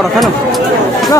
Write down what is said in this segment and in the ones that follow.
और रखा ना ना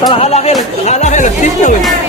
चल हाला हाला हाला ठीक है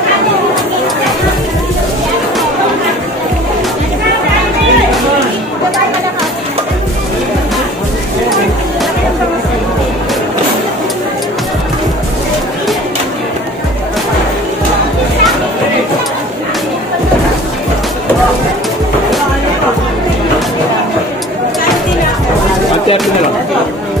要吃那个。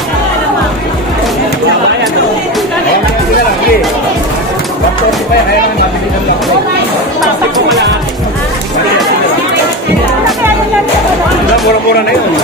Mura-mura na yun.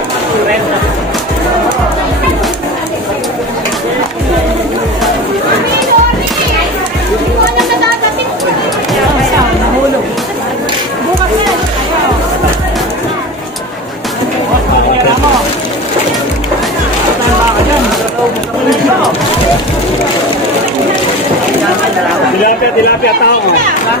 tilapia, tilapia tao. Nah,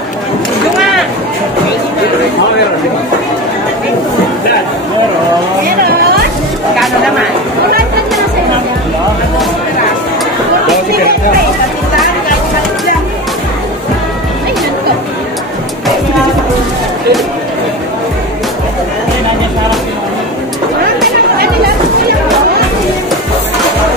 Ito. Meron. Meron. Kano naman?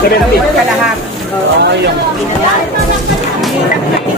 Sabihin natin. Sa lahat. Okay yung.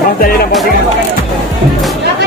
Ang dali lang po.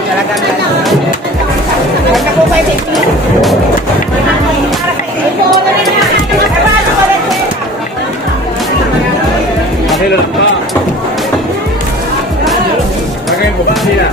Talagang Huwag na po kayo sa'yo. Okay lang pa. Bagay mo ba? Sila.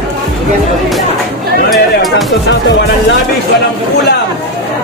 Ano yan? Santo-santo. Walang labis. Walang kulang.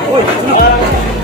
Uy. ah.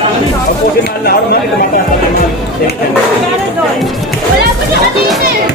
Kami, natanong pa. Huwag po si Mahal lahat. Mali kumakasabi mo. Wala pa siya kanina eh.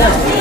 Guys!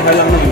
Halang nun.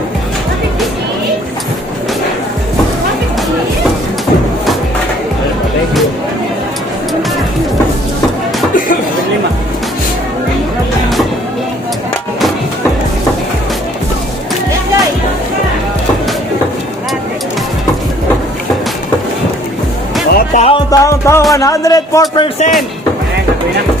Oh, tao, tao, tao, 104%! Ayan, gagawin na.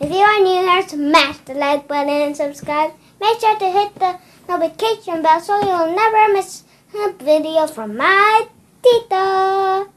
If you are new here, smash the like button and subscribe. Make sure to hit the notification bell so you'll never miss a video from my Tito.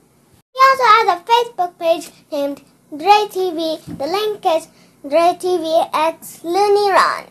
He also has a Facebook page named Dre TV. The link is Dre TV X Looney Run.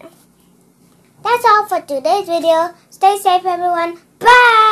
That's all for today's video. Stay safe everyone. Bye!